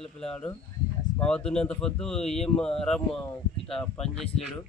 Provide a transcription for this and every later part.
బాయల పిల్లగాడు. మా వద్దున్నంత పొద్దు ఏం ఇట్లా పని చేసలేడు.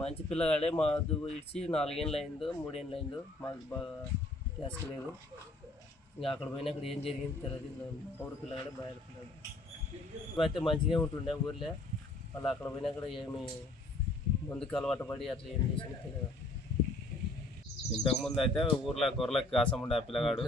మంచి పిల్లగాడే మా వద్దు ఇచ్చి నాలుగేళ్ళు అయిందో మూడేళ్ళు అయిందో మాకు బాగా గ్యాస్ లేదు. ఇంకా అక్కడ పోయినాక ఏం జరిగింది తెలియదు ఊరు పిల్లగాడే బాయల పిల్లగాడు. అయితే మంచిగా ఉంటుండే ఊర్లో. మళ్ళీ అక్కడ పోయినాక ఏమి ముందుకు అలవాటు పడి అట్లా ఏం చేసింది తెలియదు ఇంతకుముందు అయితే ఊర్లో గొర్రెలకు కాసం ఉండే ఆ పిల్లగాడు.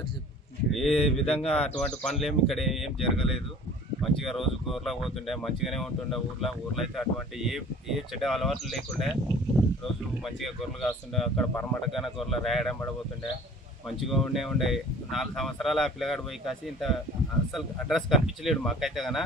ఏ విధంగా అటువంటి పనులు ఏమి ఇక్కడ ఏం జరగలేదు. మంచిగా రోజు ఊర్లో పోతుండే మంచిగానే ఉంటుండే ఊర్లో. ఊర్లో అయితే అటువంటి ఏ ఏ చెడ్డ అలవాట్లు లేకుండా రోజు మంచిగా గొర్రెలు కాస్తుండే అక్కడ పరమటగానే గొర్రెలు రాయడం పడబోతుండే మంచిగా ఉండే ఉండే. నాలుగు సంవత్సరాలు ఆ పిల్లగాడు పోయి కాసి ఇంత అసలు అడ్రస్ కనిపించలేడు మాకైతే కన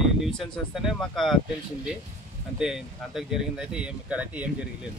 ఈ న్యూసెన్స్ వస్తేనే మాకు తెలిసింది. అంతే అంతకు జరిగింది అయితే ఏం ఇక్కడైతే ఏం జరగలేదు.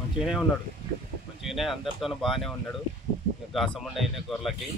మంచిగానే ఉన్నాడు. మంచిగానే అందరితోనూ బాగానే ఉన్నాడు. ఇంకా గాసం ఉండే గొర్రెలకి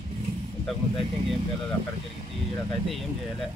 ఇంతకుముందు అయితే ఇంకేం తెలియదు అక్కడ జరిగింది ఈడకైతే ఏం చేయలే.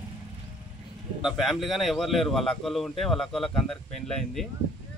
నా ఫ్యామిలీగానే ఎవరు లేరు వాళ్ళ అక్కలు ఉంటే వాళ్ళ అక్కలకు అందరికి పెండ్లు అయింది.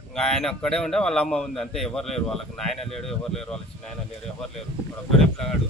ఇంకా ఆయన ఒక్కడే ఉండే వాళ్ళ అమ్మ ఉంది అంతే ఎవరు లేరు వాళ్ళకి నాయన లేడు ఎవరు లేరు వాళ్ళ చిన్న లేరు ఎవరు లేరు ఇప్పుడు ఒక్కడే పిల్లగాడు.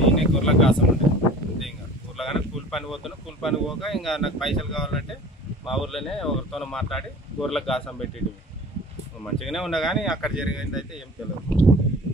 ఈయన గొర్రెలకు గాసం ఉండే అంతే ఇంకా. ఊర్లోగానే కూలి పని పోతున్నా కూలి పని పోక ఇంకా నాకు పైసలు కావాలంటే మా ఊర్లోనే ఒకరితో మాట్లాడి గొర్రెలకు కాసం పెట్టేటివి మంచిగానే ఉన్నా కానీ అక్కడ జరిగింది అయితే ఏం తెలియదు.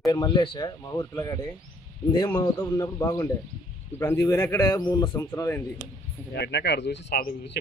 పేరు మల్లేష్ మా ఊరి పిల్లగాడే. ఇందేం మా వద్ద ఉన్నప్పుడు బాగుండే. ఇప్పుడు అంది పోయినక్కడే మూడున్నర సంవత్సరాలు అయింది. పెట్టినాక అక్కడ చూసి సాధకు చూసి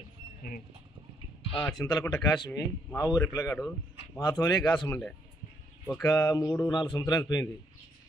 చింతలకుంట కాశ్మి మా ఊరి పిల్లగాడు మాతోనే గాసం ఉండే. ఒక మూడు నాలుగు సంవత్సరాలు పోయింది.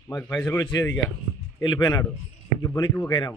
మాకు పైసలు కూడా ఇచ్చేది ఇక. వెళ్ళిపోయినాడు. ఇక బునికి ఊకైనాం.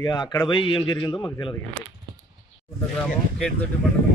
ఇక అక్కడ పోయి ఏం జరిగిందో మాకు తెలియదు ఇక అంతే. కుంట గ్రామం కేటిదొడ్డి మండలం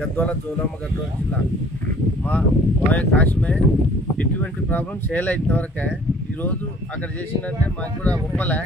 గద్వాల జోలమ్మ గద్వాల జిల్లా. మా బాయ్ కాశ్మీర్ ఎటువంటి ప్రాబ్లం చేయలే ఇంతవరకే ఈరోజు అక్కడ చేసిందంటే మాకు కూడా ఒప్పలే.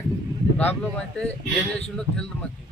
ప్రాబ్లం అయితే ఏం చేసిండో తెలియదు మాకు.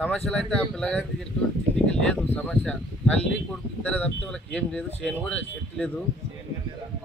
సమస్యలు అయితే ఆ పిల్లగారికి ఎటువంటి తిండికి లేదు. సమస్య తల్లి కొడుకు ఇద్దరే తప్పితే వాళ్ళకి ఏం లేదు. చేను కూడా చెట్టు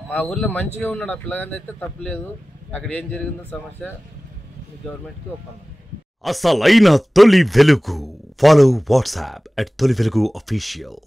మా ఊర్లో మంచిగా ఉన్నాడు ఆ పిల్లగారి అయితే తప్పలేదు అక్కడ ఏం జరిగిందో సమస్య గవర్నమెంట్కి ఒప్పందం. అసలైన తొలి వెలుగు. ఫాలో వాట్సాప్ అట్ తొలి వెలుగు అఫీషియల్